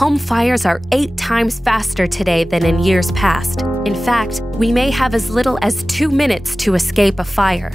home fires are eight times faster today than in years past. In fact, we may have as little as two minutes to escape a fire.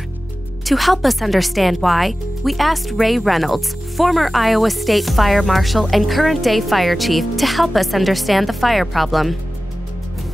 To help us understand why, we asked Ray Reynolds, former Iowa State Fire Marshal and current day fire chief, to help us understand the fire problem.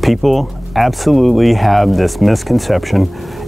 People absolutely have this misconception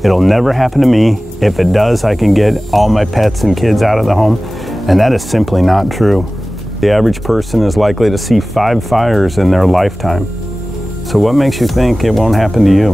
it'll never happen to me. If it does, I can get all my pets and kids out of the home, and that is simply not true. The average person is likely to see five fires in their lifetime. So, what makes you think it won't happen to you?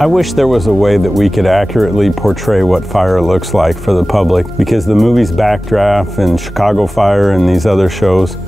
I wish there was a way that we could accurately portray what fire looks like for the public because the movies Backdraft and Chicago Fire and these other shows,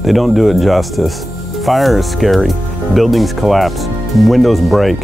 they don't do it justice. Fire is scary. Buildings collapse, windows break.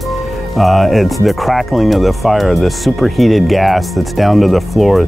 Uh, it's the crackling of the fire, the superheated gas that's down to the floor.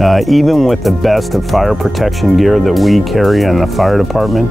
Uh, even with the best of fire protection gear that we carry in the fire department,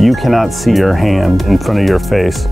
you cannot see your hand in front of your face.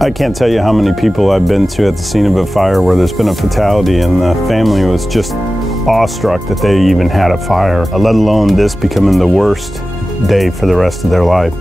I can't tell you how many people I've been to at the scene of a fire where there's been a fatality and the family was just awestruck that they even had a fire, let alone this becoming the worst day for the rest of their life.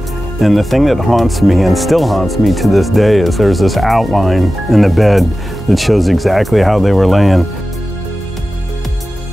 And the thing that haunts me and still haunts me to this day is there's this outline in the bed that shows exactly how they were laying.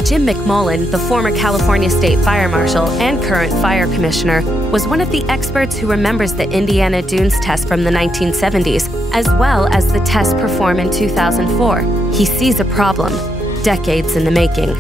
Jim McMullen, the former California State Fire Marshal and current Fire Commissioner, was one of the experts who remembers the Indiana Dunes test from the 1970s, as well as the test performed in 2004. He sees a problem, decades in the making.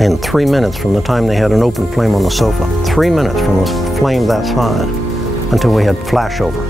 In three minutes from the time they had an open flame on the sofa, three minutes from a flame that high until we had flashover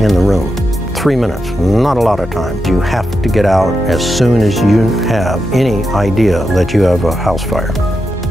in the room three minutes, not a lot of time. You have to get out as soon as you have any idea that you have a house fire.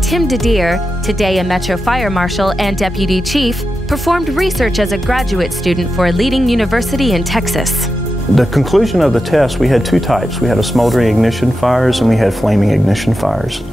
Tim DeDeer, today a Metro Fire Marshal and Deputy Chief, performed research as a graduate student for a leading university in Texas. The conclusion of the test, we had two types. We had a smoldering ignition fires and we had flaming ignition fires.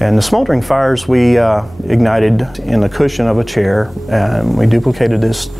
And the smoldering fires we uh, ignited in the cushion of a chair and we duplicated this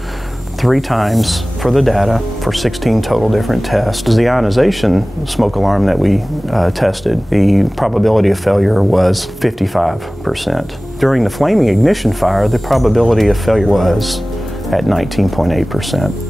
three times for the data for 16 total different tests. The ionization smoke alarm that we uh, tested, the probability of failure was 55%. During the flaming ignition fire, the probability of failure was at 19.8%.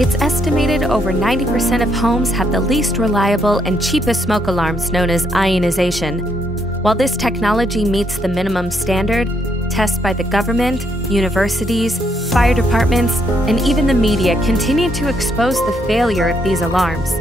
It's estimated over 90% of homes have the least reliable and cheapest smoke alarms known as ionization. While this technology meets the minimum standard, tests by the government, universities, fire departments, and even the media continue to expose the failure of these alarms.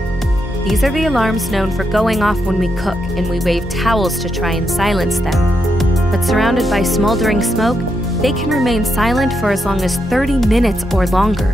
These are the alarms known for going off when we cook and we wave towels to try and silence them. But surrounded by smoldering smoke, they can remain silent for as long as 30 minutes or longer.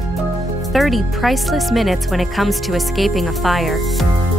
30 priceless minutes when it comes to escaping a fire.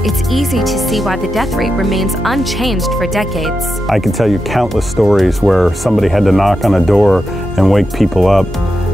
It's easy to see why the death rate remains unchanged for decades. I can tell you countless stories where somebody had to knock on a door and wake people up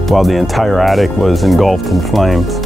while the entire attic was engulfed in flames.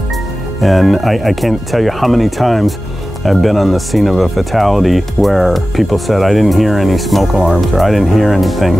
And I, I can't tell you how many times I've been on the scene of a fatality where people said, I didn't hear any smoke alarms or I didn't hear anything.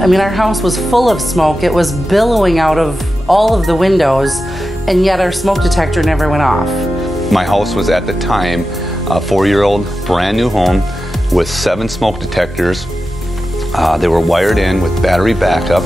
I mean, our house was full of smoke. It was billowing out of all of the windows, and yet our smoke detector never went off. My house was at the time a four-year-old brand new home with seven smoke detectors. Uh, they were wired in with battery backup.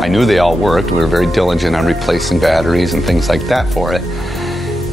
I knew they all worked. We were very diligent on replacing batteries and things like that for it.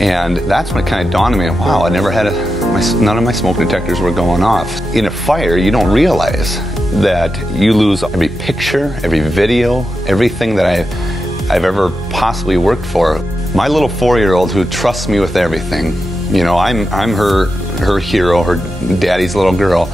And that's when it kind of dawned on me, wow, I never had a, my, none of my smoke detectors were going off. In a fire, you don't realize that you lose every picture, every video, everything that I've, I've ever possibly worked for. My little four-year-old who trusts me with everything, you know, I'm, I'm her, her hero, her daddy's little girl,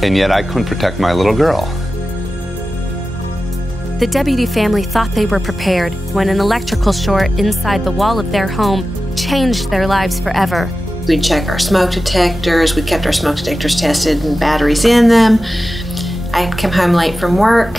and yet I couldn't protect my little girl. The deputy family thought they were prepared when an electrical short inside the wall of their home changed their lives forever. We'd check our smoke detectors, we kept our smoke detectors tested and batteries in them. I'd come home late from work,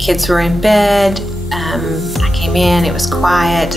kids were in bed, um, I came in, it was quiet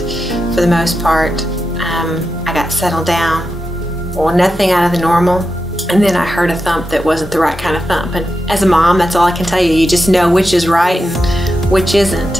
for the most part um, I got settled down. Well, nothing out of the normal. And then I heard a thump that wasn't the right kind of thump. And as a mom, that's all I can tell you. You just know which is right and which isn't.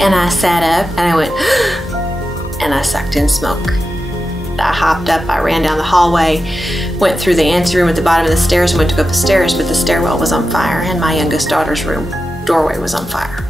And I sat up and I went, and I sucked in smoke. I hopped up, I ran down the hallway, went through the ante room at the bottom of the stairs and went to go up the stairs, but the stairwell was on fire and my youngest daughter's room doorway was on fire.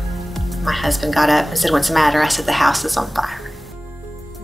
My husband got up and said, What's the matter? I said, The house is on fire.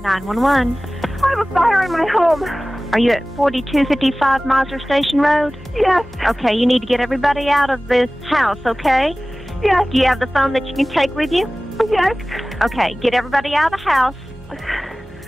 911. I have a fire in my home. Are you at 4255 Miser Station Road? Yes. Okay, you need to get everybody out of this house, okay? Yes. Do you have the phone that you can take with you? Yes. Okay, get everybody out of the house.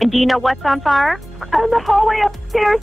And do you know what's on fire? In the hallway upstairs.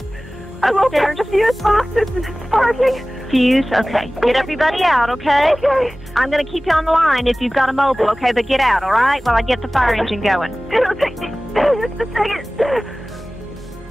I woke up the fuse boxes. It's sparking. Fuse? Okay. Get everybody out, okay? Okay. I'm going to keep you on the line if you've got a mobile, okay? But get out, all right? While I get the fire engine going. It'll take me just a second.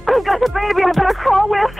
I've got the baby. I better crawl with.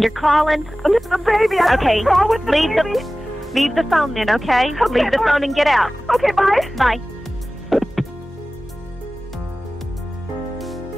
You're calling? The baby. I Okay. better crawl with the Leave baby. the leave the phone then, okay? Okay, Leave the bye. phone and get out. Okay, bye. Bye.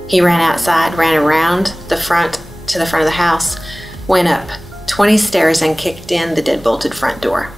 He ran outside, ran around the front to the front of the house, went up 20 stairs and kicked in the deadbolted front door.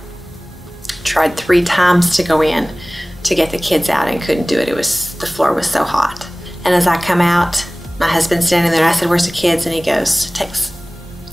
Tried three times to go in to get the kids out and couldn't do it. It was the floor was so hot. And as I come out, my husband's standing there and I said, Where's the kids? And he goes, takes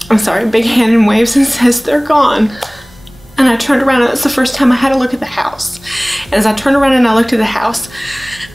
I'm sorry, big hand and waves and says they're gone. And I turned around and that's the first time I had to look at the house. And as I turned around and I looked at the house,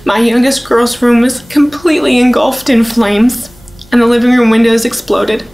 my youngest girl's room was completely engulfed in flames, and the living room windows exploded.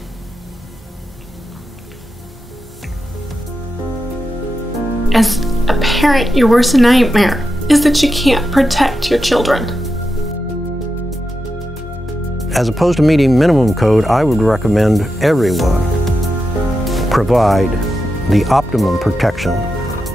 Parent, your worst nightmare is that you can't protect your children. As opposed to meeting minimum code, I would recommend everyone provide the optimum protection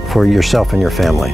for yourself and your family.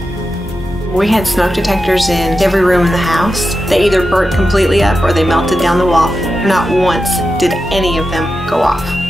We had smoke detectors in every room in the house. They either burnt completely up or they melted down the wall. Not once did any of them go off.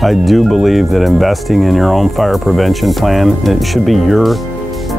I do believe that investing in your own fire prevention plan, it should be your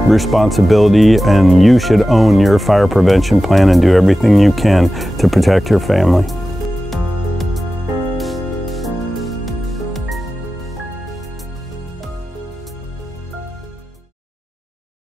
responsibility and you should own your fire prevention plan and do everything you can to protect your family.